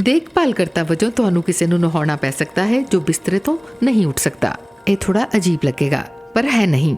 ਦੇਖਭਾਲ ਕਰਤਾ ਵਜੋਂ ਤੁਹਾਨੂੰ ਕਿਸੇ ਨੂੰ ਨਹਾਉਣਾ ਪੈ ਸਕਦਾ ਹੈ ਜੋ ਬਿਸਤਰੇ ਤੋਂ ਨਹੀਂ ਉੱਠ ਸਕਦਾ। ਇਹ ਥੋੜਾ ਅਜੀਬ ਲੱਗੇਗਾ, ਪਰ ਹੈ ਨਹੀਂ।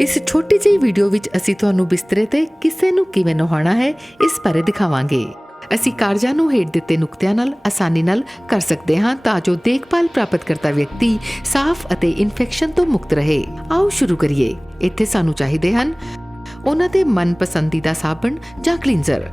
ਇਸ ਛੋਟੀ ਜਿਹੀ ਵੀਡੀਓ ਵਿੱਚ ਅਸੀਂ ਤੁਹਾਨੂੰ ਬਿਸਤਰੇ ਤੇ ਕਿਸੇ ਨੂੰ ਕਿਵੇਂ ਨਹਾਉਣਾ ਹੈ, ਇਸ ਬਾਰੇ ਦਿਖਾਵਾਂਗੇ। ਅਸੀਂ ਕਾਰਜਾਂ ਨੂੰ ਹੇਠ ਦਿੱਤੇ ਨੁਕਤਿਆਂ ਨਾਲ ਆਸਾਨੀ ਨਾਲ ਕਰ ਸਕਦੇ ਹਾਂ ਤਾਂ ਜੋ ਦੇਖਭਾਲ ਪ੍ਰਾਪਤ ਕਰਤਾ ਵਿਅਕਤੀ ਸਾਫ਼ ਅਤੇ ਇਨਫੈਕਸ਼ਨ ਤੋਂ ਮੁਕਤ ਰਹੇ। ਆਓ ਸ਼ੁਰੂ ਕਰੀਏ। ਇੱਥੇ ਸਾਨੂੰ ਚਾਹੀਦੇ ਹਨ ਉਹਨਾਂ ਦੇ ਮਨਪਸੰਦੀਦਾ ਸਾਬਣ ਜਾਂ ਕਲੀਨਜ਼ਰ।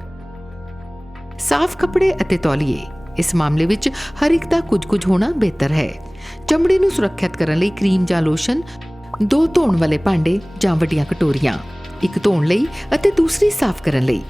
ਸਾਫ਼ ਕੱਪੜੇ ਅਤੇ ਤੌਲੀਏ। ਇਸ ਮਾਮਲੇ ਵਿੱਚ ਹਰ ਇੱਕ ਦਾ ਕੁਝ-ਕੁਝ ਹੋਣਾ ਬਿਹਤਰ ਹੈ। ਚਮੜੀ ਨੂੰ ਸੁਰੱਖਿਅਤ ਕਰਨ ਲਈ ਕਰੀਮ ਜਾਂ ਲੋਸ਼ਨ, ਦੋ ਧੋਣ ਵਾਲੇ ਭਾਂਡੇ ਜਾਂ ਵੱਡੀਆਂ ਕਟੋਰੀਆਂ, ਇੱਕ ਧੋਣ ਲਈ ਅਤੇ ਦੂਸਰੀ ਸਾਫ਼ ਕਰਨ ਲਈ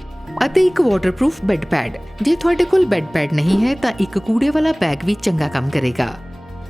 ਅਤੇ ਇੱਕ ਵਾਟਰਪ੍ਰੂਫ ਬੈੱਡ ਪੈਡ ਜੇ ਤੁਹਾਡੇ ਕੋਲ ਬੈੱਡ ਪੈਡ ਨਹੀਂ ਹੈ ਤਾਂ ਇੱਕ ਕੂੜੇ ਵਾਲਾ ਬੈਗ ਵੀ ਚੰਗਾ ਕੰਮ ਕਰੇਗਾ।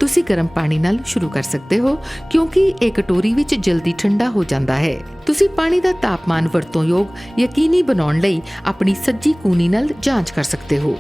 ਤੁਸੀਂ ਗਰਮ ਪਾਣੀ ਨਾਲ ਸ਼ੁਰੂ ਕਰ ਸਕਦੇ ਹੋ ਕਿਉਂਕਿ ਇਹ ਕਟੋਰੀ ਵਿੱਚ ਜਲਦੀ ਠੰਡਾ ਹੋ ਜਾਂਦਾ ਹੈ। ਤੁਸੀਂ ਪਾਣੀ ਦਾ ਤਾਪਮਾਨ ਵਰਤੋਂਯੋਗ ਯਕੀਨੀ ਬਣਾਉਣ ਲਈ ਆਪਣੀ ਸੱਜੀ ਕੂਨੀ ਨਾਲ ਜਾਂਚ ਕਰ ਸਕਦੇ ਹੋ।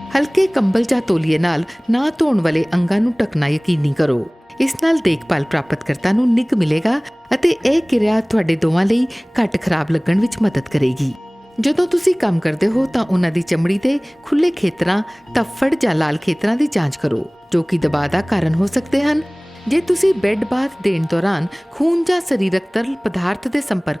ਹਲਕੇ ਕੰਬਲ ਜਾਂ ਤੋਲੀਏ ਨਾਲ ਨਾ ਧੋਣ ਵਾਲੇ ਅੰਗਾਂ ਨੂੰ ਢਕਣਾ ਯਕੀਨੀ ਕਰੋ। ਇਸ ਨਾਲ ਦੇਖਭਾਲ ਪ੍ਰਾਪਤਕਰਤਾ ਨੂੰ ਨਿੱਘ ਮਿਲੇਗਾ ਅਤੇ ਇਹ ਕਿਰਿਆ ਤੁਹਾਡੇ ਦੋਵਾਂ ਲਈ ਘੱਟ ਖਰਾਬ ਲੱਗਣ ਵਿੱਚ ਮਦਦ ਕਰੇਗੀ। ਜਦੋਂ ਤੁਸੀਂ ਕੰਮ ਕਰਦੇ ਹੋ ਤਾਂ ਉਹਨਾਂ ਦੀ ਚਮੜੀ ਦੇ ਖੁੱਲੇ ਖੇਤਰਾਂ, ਤਫੜ ਜਾਂ ਲਾਲ ਖੇਤਰਾਂ ਦੀ ਜਾਂਚ ਕਰੋ, ਜੋ ਕਿ ਦਬਾਅ ਦਾ ਕਾਰਨ ਹੋ ਸਕਦੇ ਹਨ। ਜੇ ਤੁਸੀਂ ਬੈੱਡ ਬਾਥ ਦੇਣ ਦੌਰਾਨ ਖੂਨ ਜਾਂ ਸਰੀਰਕ ਤਰਲ ਪਦਾਰਥ ਦੇ ਸੰਪਰਕ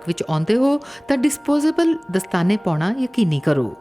ਵਿੱਚ ਆਉਂਦੇ ਹੋ, ਤਾਂ ਡਿਸਪੋਜ਼ੇਬਲ ਦਸਤਾਨੇ ਪਾਉਣਾ ਯਕੀਨੀ ਕਰੋ।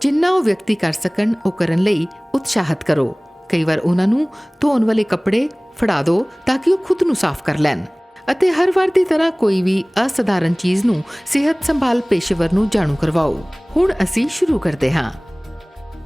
ਜਿੰਨਾ ਉਹ ਵਿਅਕਤੀ ਕਰ ਸਕਣ, ਉਹ ਕਰਨ ਲਈ ਉਤਸ਼ਾਹਤ ਕਰੋ। ਕਈ ਵਾਰ ਉਹਨਾਂ ਨੂੰ ਧੋਣ ਵਾਲੇ ਕੱਪੜੇ ਫੜਾ ਦਿਓ ਤਾਂ ਕਿ ਉਹ ਖੁਦ ਨੂੰ ਸਾਫ਼ ਕਰ ਲੈਣ। ਅਤੇ ਹਰ ਵਾਰ ਦੀ ਤਰ੍ਹਾਂ ਕੋਈ ਵੀ ਅਸਧਾਰਨ ਚੀਜ਼ ਨੂੰ ਸਿਹਤ ਸੰਭਾਲ ਪੇਸ਼ੇਵਰ ਨੂੰ ਜਾਣੂ ਕਰਵਾਓ। ਹੁਣ ਅਸੀਂ ਸ਼ੁਰੂ ਕਰਦੇ ਹਾਂ।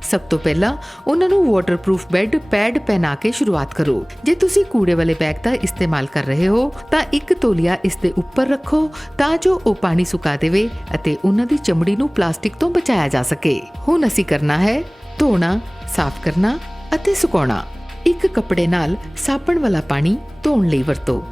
ਸਭ ਤੋਂ ਪਹਿਲਾਂ ਉਹਨਾਂ ਨੂੰ ਵਾਟਰਪ੍ਰੂਫ ਬੈੱਡ ਪੈਡ ਪਹਿਨਾ ਕੇ ਸ਼ੁਰੂਆਤ ਕਰੋ। ਜੇ ਤੁਸੀਂ ਕੂੜੇ ਵਾਲੇ ਬੈਗ ਦਾ ਇਸਤੇਮਾਲ ਕਰ ਰਹੇ ਹੋ, ਤਾਂ ਇੱਕ ਤੋਲੀਆ ਇਸ ਦੇ ਉੱਪਰ ਰੱਖੋ ਤਾਂ ਜੋ ਉਹ ਪਾਣੀ ਸੁਕਾ ਦੇਵੇ ਅਤੇ ਉਹਨਾਂ ਦੀ ਚਮੜੀ ਨੂੰ ਪਲਾਸਟਿਕ ਤੋਂ ਬਚਾਇਆ ਜਾ ਸਕੇ। ਹੁਣ ਅਸੀਂ ਕਰਨਾ ਹੈ ਧੋਣਾ, ਸਾਫ਼ ਕਰਨਾ ਅਤੇ ਸੁਕਾਉਣਾ। ਇੱਕ ਕੱਪੜੇ ਨਾਲ ਸਾਬਣ ਵਾਲਾ ਪਾਣੀ ਧੋਣ ਲਈ ਵਰਤੋ।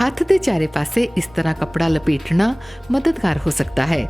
ਹੱਥ ਦੇ ਚਾਰੇ ਪਾਸੇ ਇਸ ਤਰ੍ਹਾਂ ਕੱਪੜਾ ਲਪੇਟਣਾ ਮਦਦਗਾਰ ਹੋ ਸਕਦਾ ਹੈ।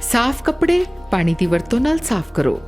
ਸਾਫ਼ ਕੱਪੜੇ, ਪਾਣੀ ਦੀ ਵਰਤੋਂ ਨਾਲ ਸਾਫ਼ ਕਰੋ।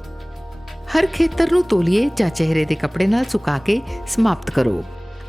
ਹਰ ਖੇਤਰ ਨੂੰ ਤੋਲੀਏ ਜਾਂ ਚਿਹਰੇ ਦੇ ਕੱਪੜੇ ਨਾਲ ਸੁਕਾ ਕੇ ਸਮਾਪਤ ਕਰੋ।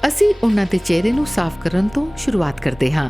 ਅਸੀਂ ਉਹਨਾਂ ਦੇ ਚਿਹਰੇ ਨੂੰ ਸਾਫ਼ ਕਰਨ ਤੋਂ ਸ਼ੁਰੂਆਤ ਕਰਦੇ ਹਾਂ।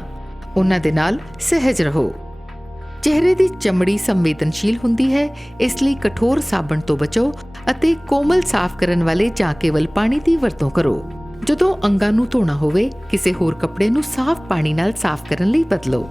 ਉਹਨਾਂ ਦੇ ਨਾਲ ਸਹਿਜ ਰਹੋ। ਚਿਹਰੇ ਦੀ ਚਮੜੀ ਸੰਵੇਦਨਸ਼ੀਲ ਹੁੰਦੀ ਹੈ, ਇਸ ਲਈ ਕਠੋਰ ਸਾਬਣ ਤੋਂ ਬਚੋ ਅਤੇ ਕੋਮਲ ਸਾਫ਼ ਕਰਨ ਵਾਲੇ ਜਾਂ ਕੇਵਲ ਪਾਣੀ ਦੀ ਵਰਤੋਂ ਕਰੋ। ਜਦੋਂ ਅੰਗਾਂ ਨੂੰ ਧੋਣਾ ਹੋਵੇ, ਕਿਸੇ ਹੋਰ ਕੱਪੜੇ ਨੂੰ ਸਾਫ਼ ਪਾਣੀ ਨਾਲ ਸਾਫ਼ ਕਰਨ ਲਈ ਬਦਲੋ।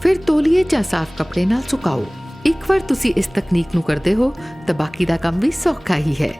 ਫਿਰ ਤੋਲੀਏ ਜਾਂ ਸਾਫ਼ ਕੱਪੜੇ ਨਾਲ ਸੁਕਾਓ। ਇੱਕ ਵਾਰ ਤੁਸੀਂ ਇਸ ਤਕਨੀਕ ਨੂੰ ਕਰਦੇ ਹੋ ਤਾਂ ਬਾਕੀ ਦਾ ਕੰਮ ਵੀ ਸੌਖਾ ਹੀ ਹੈ।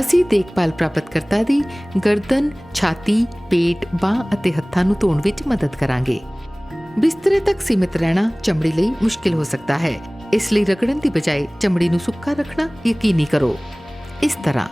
ਅਸੀਂ ਦੇਖਭਾਲ ਪ੍ਰਾਪਤਕਰਤਾ ਦੀ ਗਰਦਨ, ਛਾਤੀ, ਪੇਟ, ਬਾਹ ਅਤੇ ਹੱਥਾਂ ਨੂੰ ਧੋਣ ਵਿੱਚ ਮਦਦ ਕਰਾਂਗੇ। ਬਿਸਤਰੇ ਤੱਕ ਸੀਮਿਤ ਰਹਿਣਾ ਚਮੜੀ ਲਈ ਮੁਸ਼ਕਿਲ ਹੋ ਸਕਦਾ ਹੈ। ਇਸ ਲਈ ਰਗੜਨ ਦੀ ਬਜਾਏ ਚਮੜੀ ਨੂੰ ਸੁੱਕਾ ਰੱਖਣਾ ਯਕੀਨੀ ਕਰੋ। ਇਸ ਤਰ੍ਹਾਂ।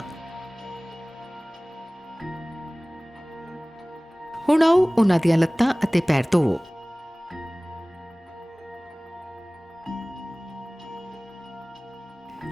ਹੁਣ ਆਓ ਉਹਨਾਂ ਦੀਆਂ ਲੱਤਾਂ ਅਤੇ ਪੈਰ ਧੋਵੋ।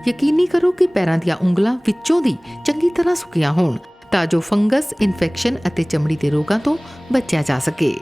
ਯਕੀਨੀ ਕਰੋ ਕਿ ਪੈਰਾਂ ਦੀਆਂ ਉਂਗਲਾਂ ਵਿੱਚੋਂ ਦੀ ਚੰਗੀ ਤਰ੍ਹਾਂ ਸੁੱਕੀਆਂ ਹੋਣ ਤਾਂ ਜੋ ਫੰਗਸ, ਇਨਫੈਕਸ਼ਨ ਅਤੇ ਚਮੜੀ ਦੇ ਰੋਗਾਂ ਤੋਂ ਬਚਿਆ ਜਾ ਸਕੇ।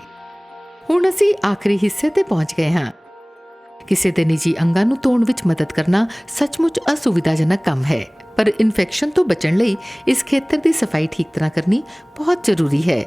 ਹੁਣ ਅਸੀਂ ਆਖਰੀ ਹਿੱਸੇ ਤੇ ਪਹੁੰਚ ਗਏ ਹਾਂ। ਕਿਸੇ ਦੇ ਨਿੱਜੀ ਅੰਗਾਂ ਨੂੰ ਧੋਣ ਵਿੱਚ ਮਦਦ ਕਰਨਾ ਸੱਚਮੁੱਚ ਅਸੁਵਿਧਾਜਨਕ ਕੰਮ ਹੈ ਪਰ ਇਨਫੈਕਸ਼ਨ ਤੋਂ ਬਚਣ ਲਈ ਇਸ ਖੇਤਰ ਦੀ ਸਫ਼ਾਈ ਠੀਕ ਤਰ੍ਹਾਂ ਕਰਨੀ ਬਹੁਤ ਜ਼ਰੂਰੀ ਹੈ।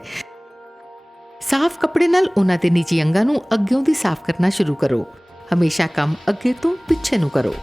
ਸਾਫ਼ ਕੱਪੜੇ ਨਾਲ ਉਹਨਾਂ ਦੇ ਨਿੱਜੀ ਅੰਗਾਂ ਨੂੰ ਅੱਗਿਓਂ ਦੀ ਸਾਫ਼ ਕਰਨਾ ਸ਼ੁਰੂ ਕਰੋ। ਹਮੇਸ਼ਾ ਕੰਮ ਅੱਗੇ ਤੋਂ ਪਿੱਛੇ ਨੂੰ ਕਰੋ।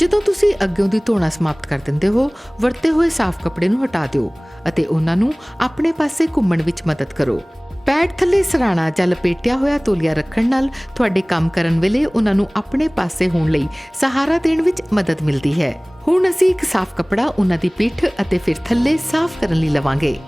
ਜਦੋਂ ਤੁਸੀਂ ਅੱਗਿਓਂ ਦੀ ਧੋਣਾ ਸਮਾਪਤ ਕਰ ਦਿੰਦੇ ਹੋ, ਵਰਤੇ ਹੋਏ ਸਾਫ਼ ਕੱਪੜੇ ਨੂੰ ਹਟਾ ਦਿਓ ਅਤੇ ਉਹਨਾਂ ਨੂੰ ਆਪਣੇ ਪਾਸੇ ਘੁੰਮਣ ਵਿੱਚ ਮਦਦ ਕਰੋ। ਪੈਡ ਥੱਲੇ ਸਰਾਣਾ ਜਾਂ ਲਪੇਟਿਆ ਹੋਇਆ ਤੋਲੀਆ ਰੱਖਣ ਨਾਲ ਤੁਹਾਡੇ ਕੰਮ ਕਰਨ ਵੇਲੇ ਉਹਨਾਂ ਨੂੰ ਆਪਣੇ ਪਾਸੇ ਹੋਣ ਲਈ ਸਹਾਰਾ ਦੇਣ ਵਿੱਚ ਮਦਦ ਮਿਲਦੀ ਹੈ। ਹੁਣ ਅਸੀਂ ਇੱਕ ਸਾਫ਼ ਕੱਪੜਾ ਉਹਨਾਂ ਦੀ ਪਿੱਠ ਅਤੇ ਫਿਰ ਥੱਲੇ ਸਾਫ਼ ਕਰਨ ਲਈ ਲਵਾਂਗੇ।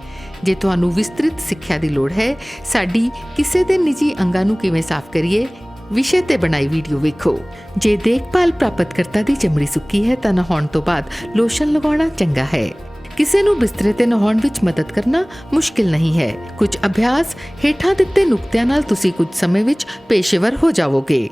ਜੇ ਤੁਹਾਨੂੰ ਵਿਸਤ੍ਰਿਤ ਸਿੱਖਿਆ ਦੀ ਲੋੜ ਹੈ, ਸਾਡੀ ਕਿਸੇ ਦੇ ਨਿੱਜੀ ਅੰਗਾਂ ਨੂੰ ਕਿਵੇਂ ਸਾਫ਼ ਕਰੀਏ ਵਿਸ਼ੇ ਤੇ ਬਣਾਈ ਵੀਡੀਓ ਵੇਖੋ। ਜੇ ਦੇਖਭਾਲ ਪ੍ਰਾਪਤਕਰਤਾ ਦੀ ਚਮੜੀ ਸੁੱਕੀ ਹੈ ਤਾਂ ਨਹਾਉਣ ਤੋਂ ਬਾਅਦ ਲੋਸ਼ਨ ਲਗਾਉਣਾ ਚੰਗਾ ਹੈ। ਕਿਸੇ ਨੂੰ ਬਿਸਤਰੇ ਤੇ ਨਹਾਉਣ ਵਿੱਚ ਮਦਦ ਕਰਨਾ ਮੁਸ਼ਕਿਲ ਨਹੀਂ ਹੈ। ਕੁਝ ਅਭਿਆਸ ਹੇਠਾਂ ਦਿੱਤੇ ਨੁਕਤਿਆਂ ਨਾਲ ਤੁਸੀਂ ਕੁਝ ਸਮੇਂ ਵਿੱਚ ਪੇਸ਼ੇਵਰ ਹੋ ਜਾਵੋਗੇ।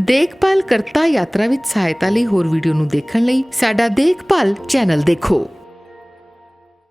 ਦੇਖਭਾਲ ਕਰਤਾ ਯਾਤਰਾ ਵਿੱਚ ਸਹਾਇਤਾ ਲਈ ਹੋਰ ਵੀਡੀਓ ਨੂੰ ਦੇਖਣ ਲਈ ਸਾਡਾ ਦੇਖਭਾਲ ਚੈਨਲ ਦੇਖੋ।